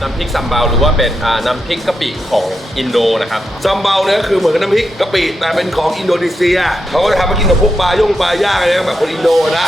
น้ำพริกซัมบาหรือว่าเป็นอ่าน้ำพริกกะปิของอินโดนะครับ ซัมเบาเนี่ยก็คือเหมือนกับน้ำพริกกะปิแต่เป็นของอินโดนีเซีย เขาก็จะทำมากินกับพวกปลาย่งปลาย่างอะไรแบบคนอินโดนะ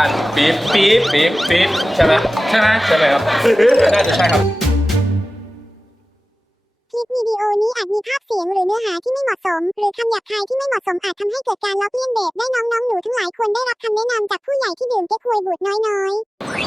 าลน้ำตาลปี๊บปี๊บปี๊บปี๊บใช่ไหมใช่ไหมใช่ไหมครับ น่าจะใช่ครับ คลิปวิดีโอนี้อาจมีภาพเสียงหรือเนื้อหาที่ไม่เหมาะสม หรือคำหยาบคายที่ไม่เหมาะสมอาจทำให้เกิดการล้อเลียนเด็กได้น้องๆหนูทั้งหลายควรได้รับคำแนะนำจากผู้ใหญ่ที่ดื่มเก๊กฮวยบูดน้อย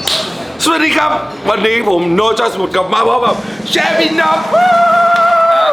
ๆ สวัสดีครับ วันนี้ผมโนจอสมุดกลับมาพร้อมกับเชฟบินนับ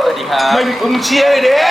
สวัสดีครับไม่มีคุณเชียร์เลยเด้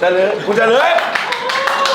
จะเลยคุณจะเลย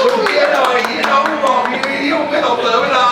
คุณเชียร์หน่อยที่น้องบอกมี วิดีโอไม่ตอบเสริมไปหรอ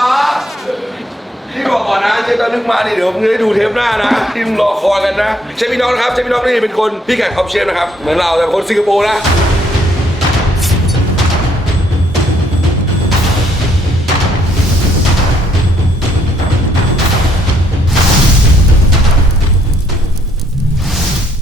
ที่บอกก่อนนะเชฟตอนนึกมานี่เดี๋ยวมึงได้ดูเทปหน้านะที่มึงรอคอยกันนะเชฟพี่น้องนะครับเชฟพี่น้องนี่เป็นคนพี่แขกท็อปเชฟนะครับเหมือนเราแต่คนสิงคโปร์นะ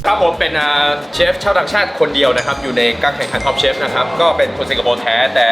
ครับผมเป็นเชฟชาวต่างชาติคนเดียวนะครับ อยู่ในการแข่งขันท็อปเชฟนะครับ ก็เป็นคนสิงคโปร์แท้แต่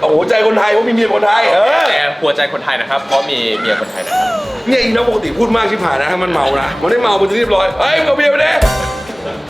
โอ้โหใจคนไทยเพราะมีเมียคนไทยเออแต่หัวใจคนไทยนะครับ เพราะมีเมียคนไทยนะครับเนี่ยอีน้องปกติพูดมากชิบหายนะถ้ามันเมานะมันได้เมามันจะเรียบร้อยเฮ้ยมึงเอาเบียร์ไปเด้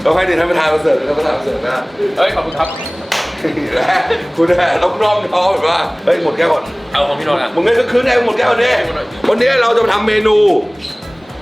เราให้เด็กท่านประธานมาเสิร์ฟท่านประธานมาเสิร์ฟนะเฮ้ยขอบคุณครับและคุณแม่รอบรอบๆน้องแบบว่าเฮ้ยหมดแก้วก่อนเอาของพี่โนนท์อะมึงเล่นก็คืนได้หมดแก้วเนี่ยวันนี้เราจะมาทำเมนู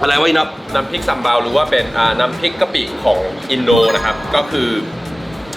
อะไรวะอีนับน้ำพริกซัมบาวหรือว่าเป็นอ่าน้ำพริกกะปิของอินโดนะครับ ก็คือ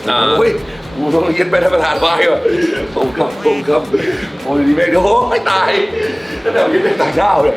อ่าโอ้ย กูต้องเรียนไปท่านประธานไว้ว่ะผมครับผมครับโอ้ยดีแม่งโอ้ยตายตั้งแต่เรียนเป็นต่างด้าวเลย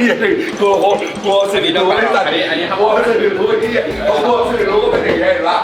นี่เลยกลัวกลัวสิริรู้ไม่ตัดกลัวสิริรู้ที่กลัวสิริรู้ก็เป็นอย่างนี้ละ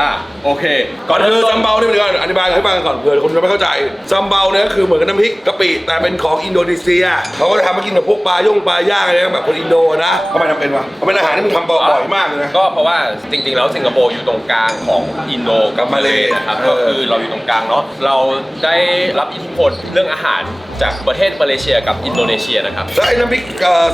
อะโอเค ก่อนคือซัมเบาเนี่ยเป็นก่อนอธิบายให้ฟังก่อนเผื่อคนจะไม่เข้าใจซัมเบาเนี่ยก็คือเหมือนกับน้ำพริกกะปิแต่เป็นของอินโดนีเซียเขาก็จะทำมากินกับพวกปลาย่งปลาย่างอะไรแบบคนอินโดนะทำไมทำเป็นวะเขาเป็นอาหารที่มึงทำบ่อยมากเลยนะ ก็เพราะว่าจริงๆแล้วสิงคโปร์อยู่ตรงกลางของอินโดกับมาเลนะครับเอก็อคือเราอยู่ตรงกลางเนาะเราได้รับอิทธิพลเรื่องอาหาร จากประเทศมาเลเซียกับอินโดนีเซียนะครับแล้วไอ้น้ำพริกเอ่อ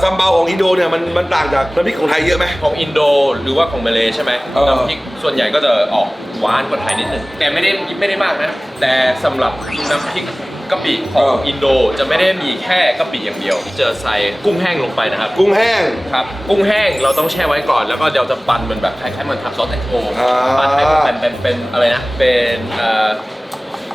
ซัมเบาของอินโดเนี่ยมันมันต่างจากน้ำพริกของไทยเยอะไหม ของอินโดหรือว่าของมาเลใช่ไหมเออ น้ำพริกส่วนใหญ่ก็จะออกหวานกว่าไทยนิดนึงแต่ไม่ได้ไม่ได้มากนะ แต่สำหรับน้ำพริกกะปิของอินโดจะไม่ได้มีแค่กะปิอย่างเดียวที่จะใส่กุ้งแห้งลงไปนะครับ กุ้งแห้ง ครับกุ้งแห้งเราต้องแช่ไว้ก่อนแล้วก็เดี๋ยวจะปั่นเหมือนแบบคล้ายๆเหมันทำซอสแตงโมอ่า ปั่นให้มันเป็นเป็นเป็นอะไรนะเป็นเอ่อ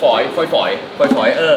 ฝอยฝอยฝอยฝอยฝอยเออ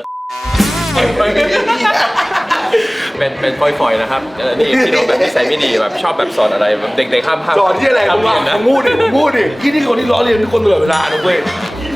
เป็นเป็นฝอยฝอยนะครับเออนี่พี่น้องแบบนิสัยไม่ดีแบบชอบแบบสอนอะไรแบบเด็กๆห้ามห้ามสอนที่อะไรห้ามึมงเรีว่ายนนะ มึงพูดดิมึงพูดดิที่นี่คนที่ล้อเลียนทุกคนตลอดเวลานะเว้ย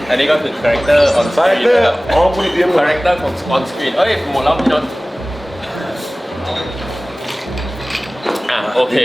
อันนี้ก็คือ character on คาแรค screen เตอร์นะครับอ๋อคุณเรียนเหมือน character ของ on screen เอ้ยหมดแล้วพี่นนท์อะโอเค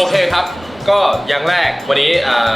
โอเคครับ ก็อย่างแรกวันนี้อ่า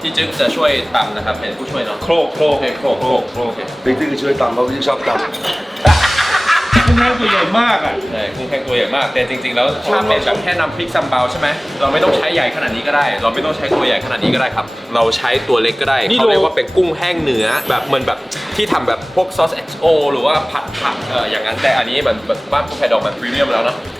พี่จึ๊กจะช่วยตำนะครับ เป็นผู้ช่วยเนาะโครกโครกโอเคโครกโครกโครกโอเคจริงๆช่วยตำเพราะพี่ชอบตำคุณแม่ตัวใหญ่มากอะ ใช่กุ้งแห้งตัวใหญ่มาก แต่จริงๆ แล้วถ้าเป็นแบบแค่นำพริกซัมเบาใช่ไหมเราไม่ต้องใช้ใหญ่ขนาดนี้ก็ได้ เราไม่ต้องใช้ตัวใหญ่ขนาดนี้ก็ได้ครับ เราใช้ตัวเล็กก็ได้นี่เขาเรียกโลว่าเป็นกุ้งแห้งเนื้อแบบเหมือนแบบที่ทำแบบพวกซอส XO หรือว่าผัดผักเอออย่างนั้นแต่อันนี้มันแบบบ้านพวกไข่ดอกมันพรีเมียมแล้วเนอะ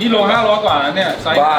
นี่โลห้าร้อยกว่านะเนี่ยไซส์บ้า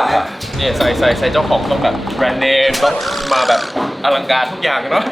เนี่ยเนี่ยใส่ใส่ใส่เจ้าของต้องแบบแบรนด์เนมต้องมาแบบอลังการทุกอย่างเนาะ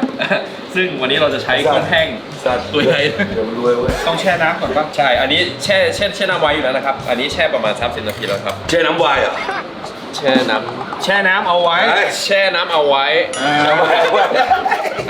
ซึ่งวันนี้เราจะใช้กุ้งแห้งสัตว์ตัวใหญ่เดี๋ยวมันรวยเว้ยต้องแช่น้ำก่อนป่ะใช่ อันนี้แช่แช่แช่น้ำไว้อยู่แล้วนะครับ อันนี้แช่ประมาณ30นาทีแล้วครับเช่น้ำวายเหรอะ แช่น้แช่น้ำเอาไว้ เอ้ยำแช่น้ำเอาไว้อ่า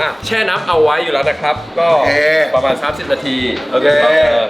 อะแช่น้ำเอาไว้อยู่แล้วนะครับ ก็โอเคประมาณ30นาทีโอเคแล้วก็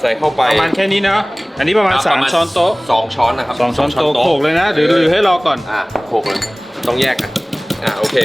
ใส่เข้าไปประมาณแค่นี้เนาะอันนี้ประมาณอะสามประช้อนโต๊ะสองช้อนนะครับสองช้อนโต๊ะโขลกเลยนะเดี๋ยวดูให้รอก่อนอะโขลกเลยต้องแยกกันอะโอเค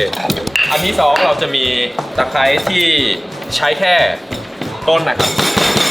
อันที่สองเราจะมีตะไคร้ที่ใช้แค่ต้นนะครับ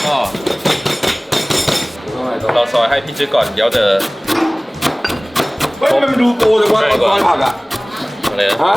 ก็เราซอยให้พี่จื้อก่อนเดี๋ยวจะเฮ้ยทำไมมันดูโตจังวะตอนซอยผักอะอะไรนะฮะ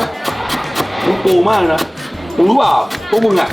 มันโตมากนะมึงรู้เปล่าพวกมึงอะ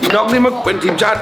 อีน็อกนี่มันเป็นทีมชาติ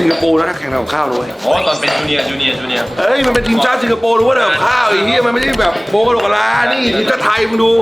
สิงคโปร์นะแข่งทำกับข้าวด้วยอ๋อตอนเป็นจูเนียร์จูเนียร์จูเนียร์เอ้ยมันเป็นทีมชาติสิงคโปร์รู้ว่าทำกับข้าวไอ้เหี้ยมันไม่ได้แบบโบกกะโหลกกะลานี่ทีมชาติไทยมึงดู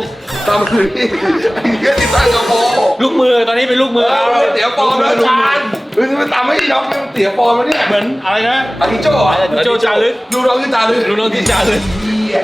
ตามมือนี่ไอ้เหี้ยทีมชาติสิงคโปร์ลูกมือตอนนี้เป็นลูกมือเออมันเตี๋ยวปลอมแล้วจานเฮ้ยมันตามไม่ยอมมันเตี๋ยวปลอมมาเนี่ยเหมือนอะไรนะอากิโจ้เหรอโจจารึกดูน้องที่จารึกลูกน้องที่จารึกเหี้ย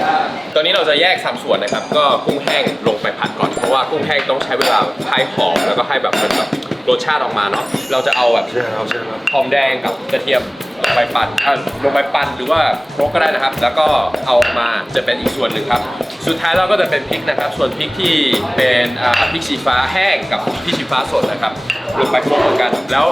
ตอนนี้เราจะแยกสามส่วนนะครับ ก็กุ้งแห้งลงไปผัดก่อนเพราะ ว่ากุ้งแห้งต้องใช้เวลาให้หอมแล้วก็ให้แบบมันแบบรสชาติออกมาเนาะเราจะเอาแบบใช่ครับใช่ครับหอมแดงกับกระเทียมลงไปปั่นอะลงไปปั่นหรือว่าโครกก็ได้นะครับ แล้วก็เอาออกมาจะเป็นอีกส่วนหนึ่งครับ สุดท้ายเราก็จะเป็นพริกนะครับ ส่วนพริกที่เป็นอ่าพริกชี้ฟ้าแห้งกับพริกชี้ฟ้าสดนะครับ ลงไปโครกเหมือนกัน แล้ว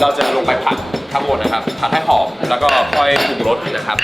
เราจะลงไปผัดทั้งหมดนะครับ ผัดให้หอมแล้วก็ค่อยปรุงรสนะครับ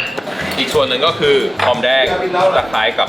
อีกส่วนหนึ่งก็คือหอมแดงตะไคร้กับ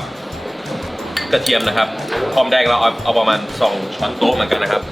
กระเทียมนะครับหอมแดงเราเอาเอาประมาณ 2 ช้อนโต๊ะเหมือนกันนะครับ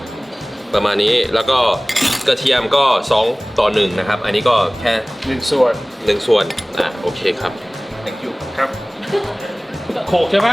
ประมาณนี้แล้วก็กระเทียมก็ 2 ต่อ1นะครับ อันนี้ก็แค่หนึ่งส่วน 1ส่วนอะโอเคครับ thank you ครับโขกใช่ไหม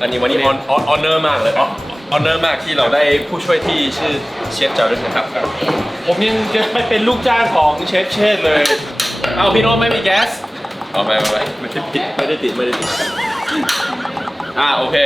อันนี้วันนี้ออนออนเนอร์มากเลยออนเนอร์มากที่เราได้ผู้ช่วยที่ชื่อเชฟจารึกนะครับผมยังจะไปเป็นลูกจ้างของเชฟเชษเลย เอาพี่โน้ตไม่มีแก๊ส เอาไปไปไม่ไม่ได้ติดไม่ได้ติดไม่ได้ติดอ่าโอเค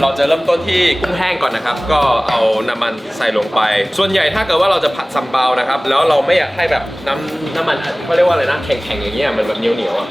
เราจะเริ่มต้นที่กุ้งแห้งก่อนนะครับ ก็เอาน้ำมันใส่ลงไป ส่วนใหญ่ถ้าเกิดว่าเราจะผัดซัมเบานะครับ แล้วเราไม่อยากให้แบบน้ำน้ำมันเขาเรียกว่าอะไรนะแข็งๆอย่างเงี้ยมันแบบเหนียวเหนียวๆอะ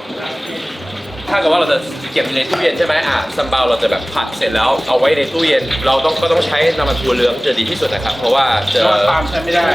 ถ้าเกิดว่าเราจะเก็บอยู่ในตู้เย็นใช่ไหมอะซัมเบาเราจะแบบผัดเสร็จแล้วเอาไว้ในตู้เย็น เราต้องก็ต้องใช้น้ำมันถั่วเหลืองจะดีที่สุดนะครับเพราะว่าจะน้ำมันปาล์มใช้ไม่ได้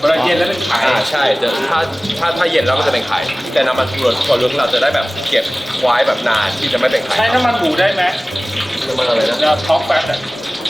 เวลาเย็นแล้วเป็นไข่อ่าใช่จะถ้าถ้าถ้าเย็นแล้วก็จะเป็นไข่แต่น้ำมันถั่วถั่วเหลืองเราจะได้แบบเก็บไว้แบบนานที่จะไม่เป็นไข่ใช้น้ำมันหมูได้ไหมน้ำมันอะไรนะแล้วท็อปแฟตอะ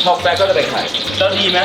ท็อปแฟตก็จะเป็นไข่แล้วดีไหม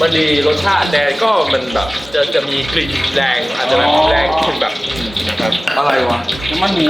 มันดีรสชาติแต่ก็มันแบบจะจะมีกลิ่นแรงอาจจะแบบอ๋อแรงถึงแบบอืมนะครับอะไรวะน้ำมันหมู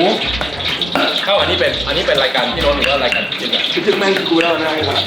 เข้าอันนี้เป็นอันนี้เป็นรายการพี่โน้ตหรือว่ารายการจริงอะคิดถึงแม่งกูแล้วนะไอ้สัส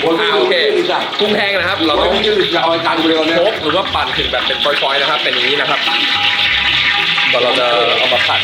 โอ้ยอ่าโอเคอีกอะกุ้งแห้งนะครับ เราเราต้ต้อองงยืดยาวรายการกูเลยเนี่ยโคกหรือว่าปั่นถึงแบบเป็นฟอยๆนะครับ เป็นอย่างนี้นะครับก่อนเราจะเอามาผัด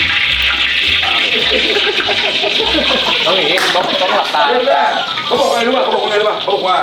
ต้องอย่างนี้ต้องต้องหลับตา เรื่องแรกเขาบอกอะไรรู้ป่ะเขาบอกว่าไงรู้ป่ะเขาบอกว่า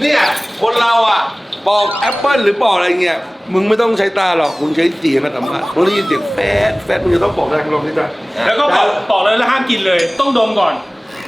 เนี่ย คนเราอะ บอกแอปเปิลหรือบอกอะไรเงี้ยมึงไม่ต้องใช้ตาหรอกมึงใช้เสียงมาสัมผัสมึงได้ยินเสียงแฟดแฟดมึงจะต้องบอกได้มึงลองดิจ้ะแล้วก็บอกบอกเลยแล้วห้ามกินเลย ต้องดมก่อน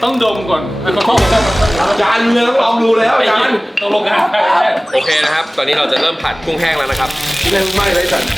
ต้องดมก่อนแล้วก็ต้องอาจารย์มึงต้องลองดูแล้วอาจารย์ต้องลงงานแพทย์โอเคนะครับ ตอนนี้เราจะเริ่มผัดกุ้งแห้งแล้วนะครับที่แม่งไหม้ไรสัตว์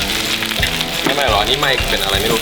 ไม่ไม่หรออันนี่ไม่เป็นอะไรไม่รู้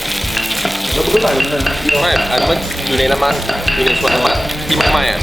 แล้วมึงก็ใส่ลงไปนะไม่อันมันอยู่ในน้ำมันอยู่ในส่วนน้ำมันที่ไม่ไหม้อะ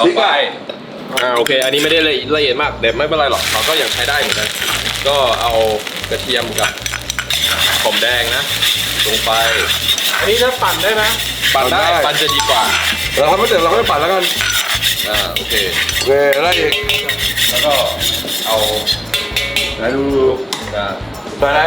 ต่อไปอ่าโอเค อันนี้ไม่ได้ละละเอียดมากแต่ไม่เป็นไรหรอกเราก็ยังใช้ได้เหมือนกันก็เอากระเทียมกับหอมแดงนะ ลงไปอันนี้ถ้าปั่นได้ไหมปั่นได้ปั่นจะดีกว่าเราทำไม่เสร็จเราไม่ปั่นแล้วกันอ่าโอเคโอเคอะไรอีกแล้วก็เอาไหนดูอ่าใส่อะไร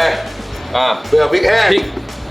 อ่าเปลือกพริกแห้งพริก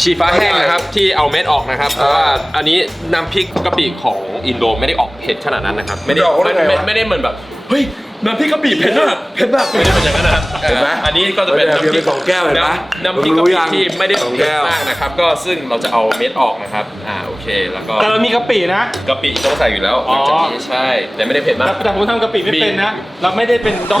ชีฟ้าแห้งนะครับที่เอาเม็ดออกนะครับเพราะว่าอันนี้น้ำพริกกะปิของอินโดไม่ได้ออกเผ็ดขนาดนั้นนะครับไม่ได้ไม่ออกได้ไงวะไม่ไม่ได้เหมือนแบบเฮ้ย น้ำพริกกะปิเผ็ดมากเผ็ดมาก ไม่ได้เป็นอย่างนั้นนะครับเห็นไหมอันนี้ก็จะเป็นเดี๋ยวน้ำพริเดี๋ยวเป็นสองแก้วเห็นไหมน้ำน้ำพริกผมรู้กะปิยังที่ไม่ได้สองเผ็แก้ดวมากนะครับ ก็ซึ่งเราจะเอาเม็ดออกนะครับ อ่าโอเค แล้วก็แต่เรามีกะปินะกะปิต้องใส่อยู่แล้วอ๋อหลังจากนี้ใช่ แต่ไม่ได้เผ็ดมากแต่แต่ผมทำกะปิไม่เป็นนะ เราไม่ได้เป็นด็อ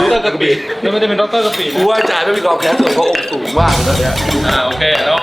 กเตอร์กะปิเราไม่ได้เป็นด็อกเตอร์กะปิกูนะว่าอาจารย์ไม่มีความแค้นส่วนเขาอกสูงมากเลยตอนเนี้ยอ่าโอเคแล้ว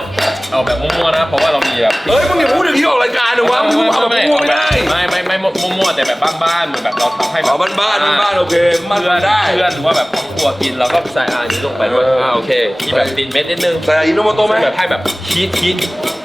เอาแบบมั่วๆนะ เพราะว่าเรามีแบบ เฮ้ยมึงอย่าพูดอย่างนี้ออกรายการนะวะมึงเอาแบบมั่วไม่ได้ไม่ไม่ไม่มั่วๆแต่แบบบ้านๆเหมือนแบบเราทำให้แบอ๋อบบ้านบ้านบ้านๆโอเคบ้านเพื่อนๆได้เพื่อนหรือว่าแบบครอบครัวกินเราก็ใส่อาอันนี้ลงไปด้วยเอออ่อ่าโอเคที่แบบติดเม็ดนิดนึงแต่อินโนโมโตะไหมแบบให้แบบฮีทฮีท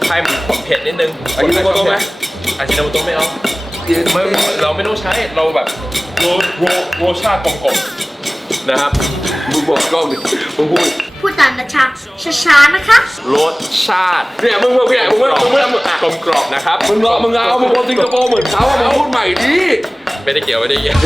ให้มันเผ็ดนิดนึงอาจิโนโมโตะไหมอาจิโนโมโตะไม่เอาไม่เราไม่ต้องใช้เราแบบโรโรโรชาติกลมๆนะครับมึงบอกกล้องดิมึงพูด พูดตามนะชาช้าๆนะคะ รสชาติเนี่ยมึงมึงเนี่ยมึงมึงมึงมึงอะกลมกรอบนะครับมึงเอามึงเอามึงเอาสิงคโปร์เหมือนเขาอะมึงพูดใหม่ดิไม่ได้เกี่ยวไม่ได้เกี่ยว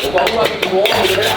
ผมบอกว่าสิงคโปร์มึงไม่ได้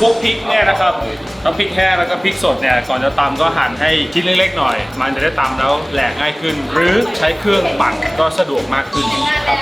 พวกพริกเนี่ยนะครับทั้งพริกแห้งแล้วก็พริกสดเนี่ยก่อนจะตำก็หั่นให้ชิ้นเล็กๆหน่อย มันจะได้ตำแล้วแหลกง่ายขึ้น หรือใช้เครื่องปั่นก็สะดวกมากขึ้นครับ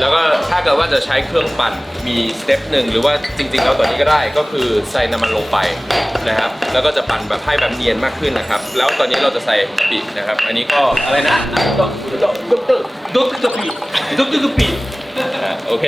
แล้วก็ถ้าเกิดว่าจะใช้เครื่องปั่นมีสเต็ปหนึ่งหรือว่าจริงๆแล้วตัวนี้ก็ได้ก็คือใส่น้ำมันลงไปนะครับแล้วก็จะปั่นแบบให้แบบเนียนมากขึ้นนะครับ แล้วตอนนี้เราจะใส่กะปินะครับ อันนี้ก็อะไรนะก็ก็ก็ดุ๊กกะปิดุ๊กกะปิอ่าโอเค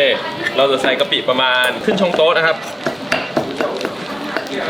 เราจะใส่กะปิประมาณครึ่งช้อนโต๊ะนะครับ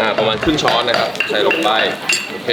อ่าประมาณครึ่งช้อนนะครับ ใส่ลงไปโอเค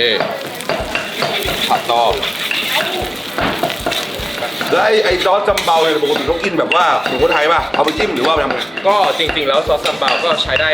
ผัดต่อแล้วไอ้ไอ้ซอสจำเบาเนี่ยปกติเขากินแบบว่าหมูไทยป่ะเอาไปจิ้มหรือว่าไปทำไงก็จริงๆ แล้วซอสซัมบาวก็ใช้ได้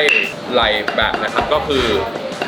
หลายแบบนะครับ ก็คือ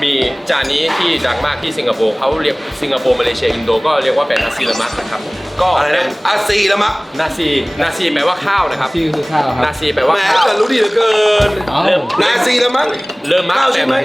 มีจานนี้ที่ดังมากที่สิงคโปร์เขาเรียกสิงคโปร์มาเลเซียอินโดก็เรียกว่าเป็นอาซิลามัสนะครับ ก็อะไรเป็นะนอาซีแล้วมั้งนาซีนาซีแปลว่าข้าวนะครับชื่อคือข้าวคนารับซีแปลว่าแหมข้าวแต่รู้ดีเหลือเกิน เอ้าเริ่ม นาซีแล้วมั้ง เริ่มมากข้าวใช่ไหม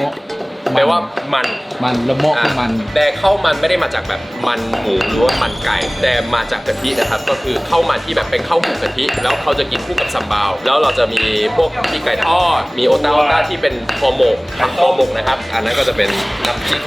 แปลว่ามันมันละโมกคือมัน อะแต่ข้าวมันไม่ได้มาจากแบบมันหมูหรือว่ามันไก่ แต่มาจากกะทินะครับ ก็คือข้าวมันที่แบบเป็นข้าวหมูกะทิ แล้วเขาจะกินคู่กับซัมบาว แล้วเราจะมีพวกมีไก่ทอดมีโอตาโอตาที่เป็นฮอร์โมกผักฮอร์โมกนะครับ อันนั้นก็จะเป็นน้ำพริก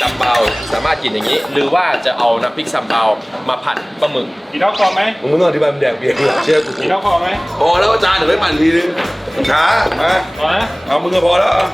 ซัมบาวสามารถกินอย่างนี้ หรือว่าจะเอาน้ำพริกซัมบาวมาผัดปลาหมึกกินน้ำคอไหมมึงไม่ต้องอธิบายมันแดกเบียร์เลยเชื่อกูกินน้ำคอไหมพอแล้วอาจารย์เดี๋ยวไม่ปั่นทีนึงช้ามาพอนะเอามึงก็พอแล้วเอา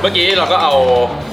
เมื่อกี้เราก็เอา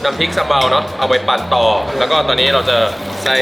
น้ำพริกซัมบาวเนาะเอาไปปั่นต่อ แล้วก็ตอนนี้เราจะใส่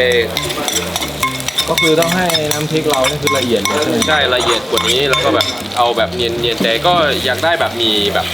ก็คือต้องให้น้ำพริกเรานี่คือละเอียดเลยใช่ไหมใช่ละเอียดกว่านี้แล้วก็แบบเอาแบบเนียนๆแต่ก็อยากได้แบบมีแบบ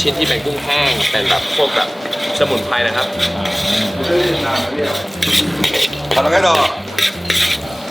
ชิ้นๆที่เป็นกุ้งแห้งเป็นแบบพวกแบบสมุนไพรนะครับผัดแล้วไงต่อ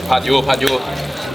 ผัดอยู่ผัดอยู่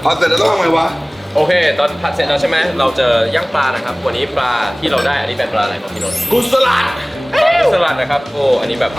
ผัดเสร็จแล้วต้องทำไงวะโอเค ตอนผัดเสร็จแล้วใช่ไหมเราจะย่างปลานะครับ วันนี้ปลาที่เราได้อันนี้เป็นปลาอะไรครับพี่นนท์กุสลัดปลาสลัดนะครับโอ้อันนี้แบบ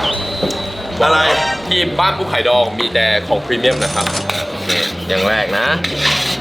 อะไรที่บ้านผู้ไข่ดองมีแต่ของพรีเมียมนะครับโอ เคอย่างแรกนะ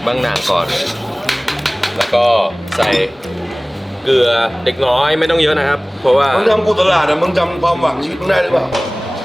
บางหนางก่อน แล้วก็ใส่เกลือเด็กน้อยไม่ต้องเยอะนะครับ เพราะว่ามึงทำกุสลัดอะมึงจำความหวังชีวิตมึงได้หรือเปล่า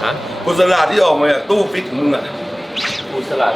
ฮะกุสลัดที่ออกมาจากตู้ฟิตของมึงอะ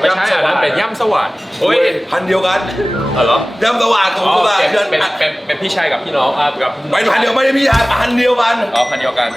ไม่ใช่อันนั้นเป็นย่ำสวัสดโอ้ยพันเดียวกันเออเหรอยำสวัสดของอ๋อกุสลัดเป็นเดือนเป็นเป็นเป็นพี่ชายกับพี่น้องอะกับไปพันเดียวไม่ได้พี่ชายพันเดียวกันอ๋อพันเดียวกัน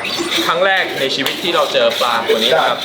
ครั้งแรกในชีวิตที่เราเจอปลาตัวนี้นะครับ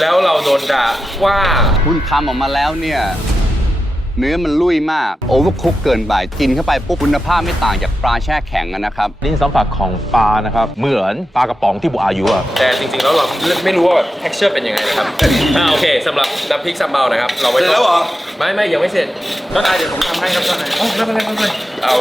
แล้วเราโดนด่าว่าคุณทำออกมาแล้วเนี่ย เนื้อมันลุ่ยมากโอเวอร์คุกเกินไปกินเข้าไปปุ๊บคุณภาพไม่ต่างจากปลาแช่แข็งอะนะครับ ลิ้นสัมผัสของปลานะครับ เหมือนปลากระป๋องที่บุอายุอะแต่จริงๆ แล้วเราไม่รู้ว่าแบบ texture เป็นยังไงนะครับ อ่าโอเคสำหรับน้ำพริกซัมเบานะครับ เราไม่เสร็จแล้วเหรอ ไม่ไม่ยังไม่เสร็จก็ได้เดี๋ยวผมทำให้ครับท่านนายอ๋อไม่เป็นไรไม่เป็นไรเอา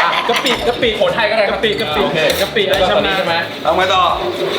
อะกะปิกะปิโขนไทยก็ได้กะปิกะปิโอเคกะปิอะไรชำนาญใช่ไหมทำไงต่อ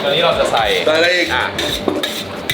ตอนนี้เราจะใส่ใส่อะไรอีกอะ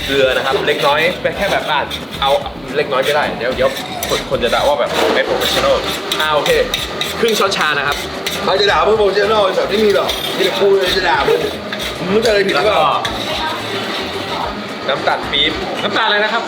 เกลือนะครับ เล็กน้อยแค่แบบอ่านเอาเล็กน้อยก็ได้เดี๋ยวเดี๋ยวคนคนจะด่าว่าแบบไม่โปรเฟชชั่นอลอ่าโอเคครึ่งช้อนชานะครับใครจะด่าเพื่อนโปรเจกต์นอลแบบที่มีหรอกที่กูจะด่ามึงมึงรู้จักอะไรผิดหแล้รือวเปก็ล่าน้ำตาลปี๊บน้ำตาลอะไรนะครับ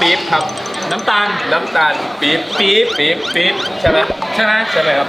ปี๊บครับ น้ำตาลน้ำตาลปี๊บปี๊บปี๊บปี๊บใช่ไหมใช่ไหมใช่ไหมครับ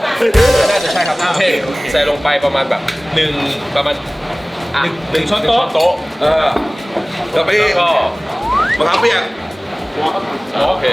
น่าจะใช่ครับอ่าโอเคโอเคใส่ลงไปประมาณแบบหนึ่งประมาณ อะหนึ่งหนึ่งช้อนโต๊ะโต๊ะเออแล้วไปแล้วก็มะขามเปียกโอเค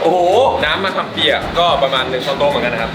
โอ้โหน้ำมะขามเปียกก็ประมาณหนึ่งช้อนโต๊ะเหมือนกันนะครับ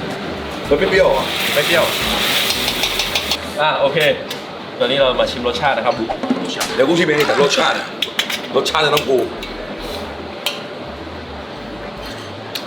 มันไม่เปรี้ยวเหรอไม่เปรี้ยว อะโอเค ตอนนี้เรามาชิมรสชาตินะครับ เดี๋ยวกูชิมเองแต่รสชาติอะรสชาติจะต้องกู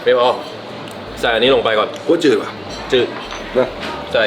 ไม่พอใส่อันนี้ลงไปก่อน กูจืดว่ะจืดนะ ใส่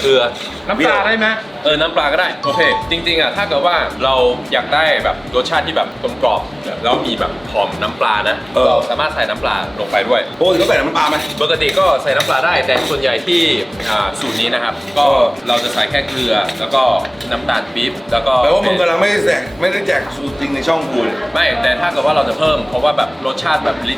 เกลือน้ำปลาได้ไหมเออน้ำปลาก็ได้โอเค จริงๆอะถ้าเกิดว่าเราอยากได้แบบรสชาติที่แบบกลมกล่อมแล้วมีแบบหอมน้ำปลานะเราสามารถใส่น้ำปลาลงไปด้วย โอ้ยต้องใส่น้ำปลาไหม ปกติก็ใส่น้ำปลาได้แต่ส่วนใหญ่ที่อ่าสูตรนี้นะครับ ก็เราจะใส่แค่เกลือ แล้วก็น้ำตาลปี๊บแล้วก็แปลว่ามึงกำลังไม่ได้แจกไม่ได้แจกสูตรจริงในช่องกูเลยไม่แต่ถ้าเกิดว่าเราจะเพิ่มเพราะว่าแบบรสชาติแบบลิ้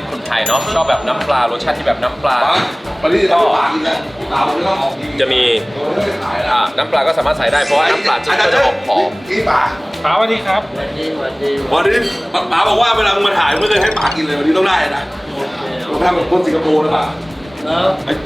นคนไทยเนาะชอบแบบน้ำปลารสชาติที่แบบน้ำปลา ปลาปลาที่ทำปลากินนะปลาไม่ต้องออกทีจะมีไม่ได้ขายอ่าน้ำปลาก็สามารถใส่ได้เพราะว่าน้ำปลาจะก็จะออกหอมนี่ปลาป๋าสวัสดีครับวันนี้ป๋าบอกว่าเวลามึงมาถ่ายไม่เคยให้ป๋ากินเลยวันนี้ต้องได้นะผมทำแบบคนสิงคโปร์นะป๋า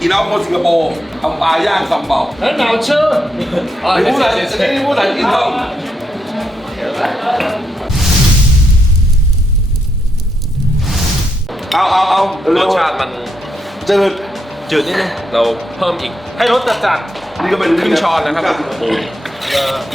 อีน้องคนสิงคโปร์ทำปลาย่างซัมเบาแล้วหนาวเชื่อไอ้ผู้ไหนไอ้ผู้ไหนกินต้องเอาเอาเอารสชาติมันจืด จืดนิดนึงเราเพิ่มอีก ให้รสจัดจัดนี่ก็เป็นครึ่งช้อนนะครับ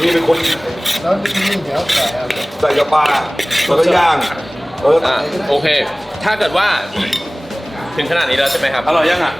นี่เป็นคนใส่กับปลาแล้วก็ย่างเอออ่าโอเค ถ้าเกิดว่า ถึงขนาดนี้แล้วใช่ไหมครับ อร่อยยังอะ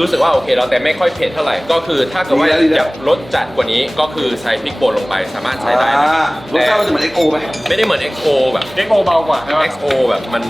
รู้สึกว่าโอเคแล้วแต่ไม่ค่อยเผ็ดเท่าไหร่ ก็คือถ้าเกิดว่าดีแล้วดีแล้วอยากรสจัดกว่านี้ก็คือใส่พริกป่นลงไปสามารถใช้ได้นะอ่ารสชาติมันจะเหมือนเอ็กโอไหมไม่ได้เหมือน XO แบบเด็กโอเบากว่าใช่ไหม XO แบบมัน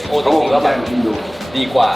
XO จเขาบอกริงๆแล้แล้ววไปมันกินดูดีกว่า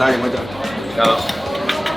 ได้ยังไม่จัดก็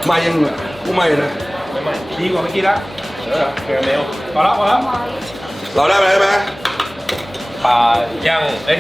มายังอะกูไม่นะไม่ไม่ดีกว่าเมื่อกี้ละเออคาราเมลพอแล้วพอแล้วเราได้ไหมได้ไหมปลาย่างเอ้ย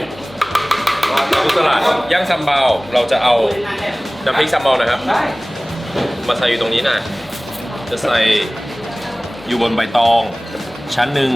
กุสลัดย่างซัมเบาเราจะเอาน้ำพริกซัมเบานะครับ มาใส่อยู่ตรงนี้นะ จะใส่อยู่บนใบตอง ชั้นหนึ่ง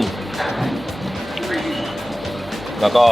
แล้วก็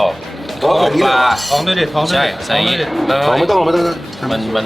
เพราะแบบนี้ปเหรอลาท้องด้วยดิท้องด้วยใช่ดิใส่อย่างท้นี้องด้วยดิอ๋อไม่ต้องหรอกไม่ต้องมันมัน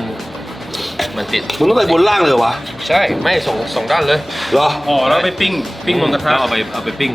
มันติดมึงต้องใส่บนล่างเลยเหรอวะใช่ไม่สองสองด้านเลยเหรออ๋อแล้วไปปิ้งปิ้งบนกระทะแล้วเอาไปเอาไปปิ้ง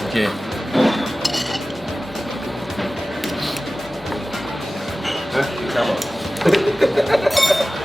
โอเค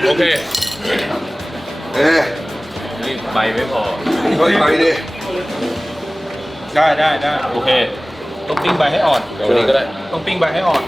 โอเคเอ๊ะนี่ใบไม่พอก็ไปดิได้ได้ได้โอเค ต้องปิ้งใบให้อ่อนเดี๋ยววันนี้ก็ได้ต้องปิ้งใบให้อ่อน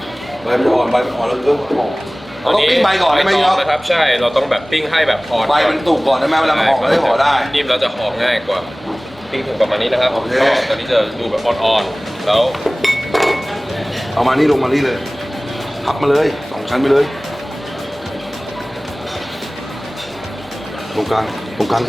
ใบมันอ่อนใบมันอ่อนแล้วก็ห่อเราต้องปิ้งใบก่อนได้ไหมใบตเนาะงนะครับ ใช่เราต้องแบบปิ้งให้แบบอ่อนใบมันตุกก่อนได้ไหมเวลามันห่อเราได้ห่อได้นิ่มแล้วจะห่อง่ายกว่าปิ้งถึงประมาณนี้นะครับโอเคก็ตอนนี้จะดูแบบอ่อนๆแล้ว เอามานี่ลงมานี่เลยพับมาเลยสองชั้นไปเลยตรงกลางตรงกลาง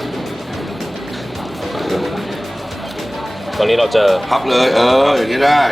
ตอนนี้เราเจอพับเลย เออ อย่างนี้ได้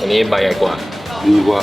อันนี้ใบใหญ่กว่า ดีกว่า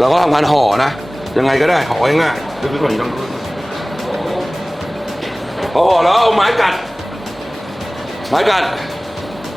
เราก็ทำการห่อนะ ยังไงก็ได้ห่อง่ายๆลึกๆกว่านี้ต้องพอห่อแล้วเอาไม้กัด ไม้กัด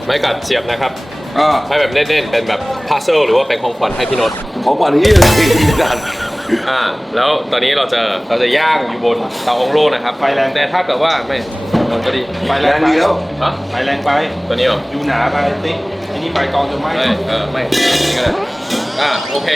ไม่กัดเสียบนะครับ อ่าให้แบบเน่นๆเป็นแบบพาร์เซลหรือว่าเป็นของขวัญให้พี่นนท์ของก่อนนี้เลยกัด อ่าแล้วตอนนี้เราจะเราจะย่างอยู่บนเตาองโลนะครับไฟแรง แต่ถ้าเกิดว่าไม่มันก็ดีไฟแรแรงงไปดีแล้วฮะไฟแรงไปตัวนี้เหรออยู่หนาไปติ๊กอันนี้ใบตองจะไหมไม่เออไม่นี่ก็ได้อ่าโอเค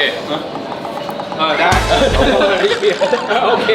เออได้โอเค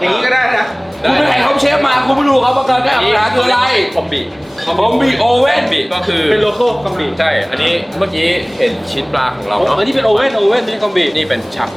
อย่างนี้ก็ได้นะคุณไปไหนเขาเชฟมาคุณไม่รู้เขาประกันได้อาหารคืออะไรคอมบี บอมบี้โอเว่นบีก็คือเป็นโลโก้คอมบีใช่ อันนี้เมื่อกี้เห็นชิ้นปลาของเราเนาะอันนี้เป็นโอเว่นโอเว่นนี่คอมบีนี่เป็นชาโค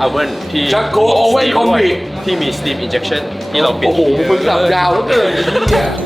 อเวนที่ Charcoal oven steam combi ด้วยที่มี steam injection ที่เราปิดโอ้โหมึงสับยาวแล้วเกิน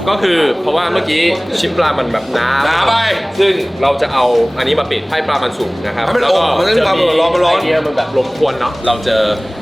ก็คือเพราะว่าเมื่อกี้ชิ้นปลามันแบบหนาหนาไป ซึ่งเราจะเอาอันนี้มาปิดให้ปลามันสุกนะครับให้มันแล้วก็อบมันจะได้ความร้อนมันร้อนไอเดียมันแบบลมควนเนาะเราจะ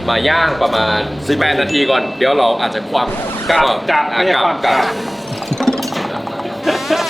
มาย่างประมาณ18นาทีก่อน เดี๋ยวเราอาจจะความกลับอะกลับไม่ใช่ความกกลัลับบ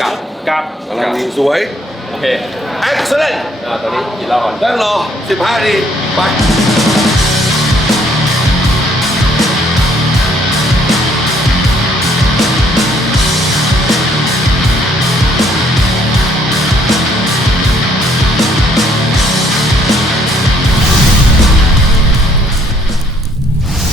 กลับกลับกำลังดีสวย โอเค excellent อ่าตอนนี้กินเหล้าก่อนนั่งรอ 15นาทีไป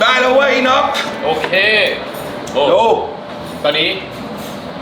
ได้แล้วเว้ยอีน็อกโอเคโอ้ดูตอนนี้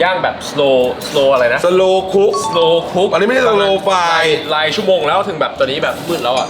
ย่างแบบ slow slow อะไรนะ สโลคุก slow cook อันนี้ไม่ได้ slow fry ลายชั่วโมงแล้วถึงแบบตอนนี้แบบมืดแล้วอะ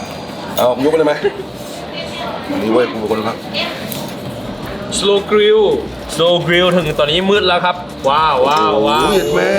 เอายกไปเลยไหมอันนี้เว้ยกูเป็นคนครับ slow grill slow grill ถึงตอนนี้มืดแล้วครับ ว้าวว้าวว้าวโอ้ยแม่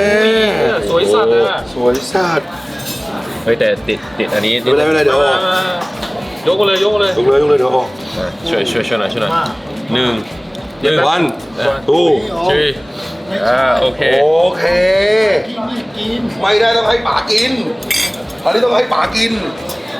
สวยสัตว์อะสวยสัตว์เฮ้ยแต่ติดติดอันนี้ไม่เป็นไรไม่เป็นไรเดี๋ยวออกยกมาเลยยกมาเลยยกเลยยกเลยเดี๋ยวออกอะช่วยช่วยช่วยหน่อยช่วยหน่อยหนึ่ง หนึ่งวันอะทูชื่ออ่าโอเคโอเค ไม่ได้ต้องให้ป๋ากิน อันนี้ต้องให้ป๋ากิน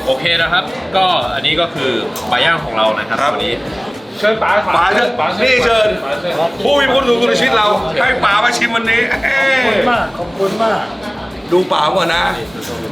โอเคนะครับ ก็อันนี้ก็คือปลาย่างของเรานะครับครับวันนี้เชิญป๋าป๋าเชิญนี่เชิญป๋าเชิญผู้มีคุณดูคุณชิตเรา ให้ป๋ามาชิมวันนี้เอ้ยมากขอบคุณมาก ดูป๋าก่อนนะ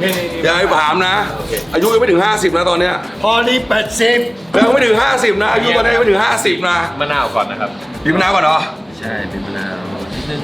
นี่นี่นี่อย่าให้ป๋ามนะ อายุยังไม่ถึง 50 นะตอนเนี้ยพอนี้แปดสิบยังไม่ถึง 50 นะ อายุตอนนี้ยังไม่ถึง 50 นะมะนาวก่อนนะครับกินมะนาวก่อนเหรอ ใช่เป็นมะนาวนิดนึง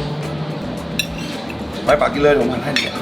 ไม่ป๋ากินเลยผมพันให้เดียว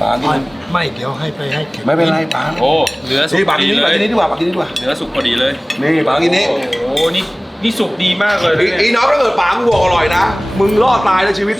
ป๋ากินไม่เดี๋ยวให้ไปให้เก็บไม่เป็นไรป๋าโอ้เนื้อสุนี่กป๋าพอกินดีนี่เลป๋ายกินนี่ดีกว่าป๋ากินนี่ดีกว่าเนื้อสุกพอดีเลยนี่ป๋ากินนี่โอ้โหนี่นี่สุกดีมากเลยไอ้ไอ้น้องถ้าเกิดป๋ามึงบอกอร่อยนะ มึงรอดตายในชีวิต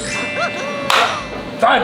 ต้น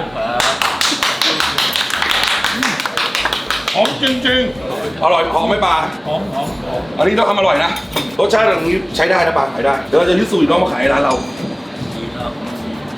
หอมจริงอร่อยหอมไหมปลา ๆหอมหอมหอมอันนี้ต้องทำอร่อยนะ รสชาติแบบนี้ใช้ได้นะปลาขายได้ เดี๋ยวเราจะยึดสูตรน้องมาขายในร้านเรา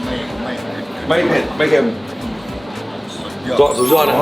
ไม่ไม่ไม่เผ็ดไม่เค็มก็สุดยอดนะ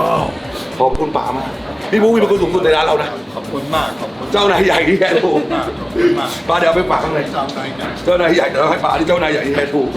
ขอบคุณป๋ามากพี่บุ๊คเป็นคนสูงสุดในร้านเรานะ ขอบคุณมากขอบคุณเจ้านายใหญ่ที่แท้ถูกมากขอบคุณมากป้าเดี๋ยวเอาไปฝากข้างใน จำได้กันเจ้านายใหญ่เดี๋ยวเราให้ป๋าที่เจ้านายใหญ่ที่แท้ถูก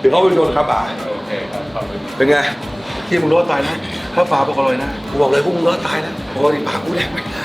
เดี๋ยวเขาไปโดนครับป๋าโอเคครับขอบคุณเป็นไงที่มึงรอดตายนะ ถ้าป๋าบอกอร่อยนะกูบอกเลยพวกมึงรอดตายนะปกติป๋ากูแดกไม่ได้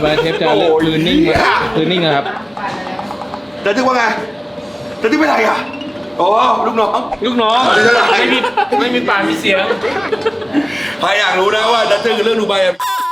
เวลาเทปจะคืนนิ่งมาคืนนิ่งนะครับแต่ทึกว่าไงแต่ทึกเป็นไรอะอ๋อลูกน้อง ลูกน้องไม่เป็นไรไม่มีไม่มีปากมีเสียงใครอยากรู้นะว่าดัตเตอร์เรื่องดูไบ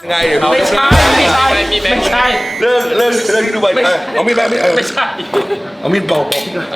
ยังไงเดี๋ยวไม่ใช่ไม่ใช่ไม่ใช่เรื่องเรื่องเรื่องที่ดูไบเออเอามีดไปไม่เออไม่ใช่เอามีดบอกบอกพี่หน่อย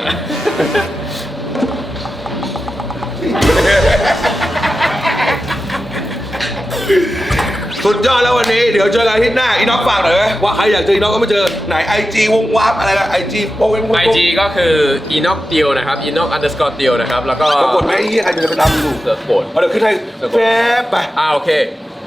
สุดยอดแล้ววันนี้เดี๋ยวเจอกันอาทิตย์หน้าอีน็อกฝากหน่อยไหมว่าใครอยากเจออีน็อกก็มาเจอไหนไอจีวงวาร์ปอะไรนะไอจีโปรเวนไอจีก็คือ enoch deal นะครับ enoch underscore deal นะครับ แล้วก็ปรากฏไหมไอ้เหี้ยใครจะไปตามดูเสิร์ชกดเอาเดี๋ยวขึ้นให้แฟบไป อ่าโอเค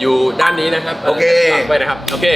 อยู่ด้านนี้นะครับโอเคฝากไว้นะครับโอเค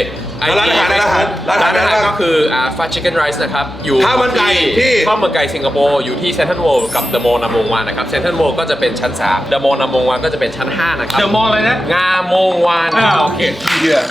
แล้วร้านอาหารร้านอาหารร้านอาหารร้านอาหารร้านอาหารก็คืออ่า fat chicken rice นะครับอยู่ข้าวมันไก่ที่ข้าวมันไก่สิงคโปร์อยู่ที่เซนทรัลเวิลด์กับเดอะมอลล์นามวงวานนะครับเซนทรัลเวิลด์ก็จะเป็นชั้น3เดอะมอลล์นามวงวานก็จะเป็นชั้น 5 นะครับเดี๋ยวมองเลยนะงามวงวานอ่าโอเคเหี้ย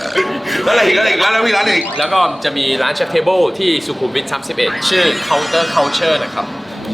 แล้วอะไรอีกแล้วอะไรอีกแล้วแล้วมีร้านอีกแล้วก็จะมีร้านเชฟเทเบิลที่สุขุมวิท31 ชื่อ Counter Culture นะครับ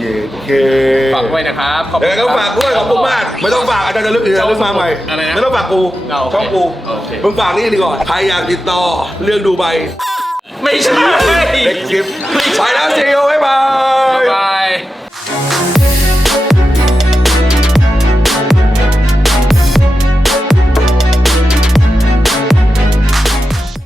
ยเคฝากด้วยนะครับขอบคุเดี๋ยณฝากด้วยขอบคุณมาก ไม่ต้องฝากอาจารย์จะลึกอีกแล้วลึกมาใหม่ไม่ต้องฝากกูช่องกูโอมึงฝากนี่ดีก่อนใครอยากติดต่อเรื่องดูใบไม่ใช่ เด็กคลิปไปแล้วซีโอบ๊ายบาย บาย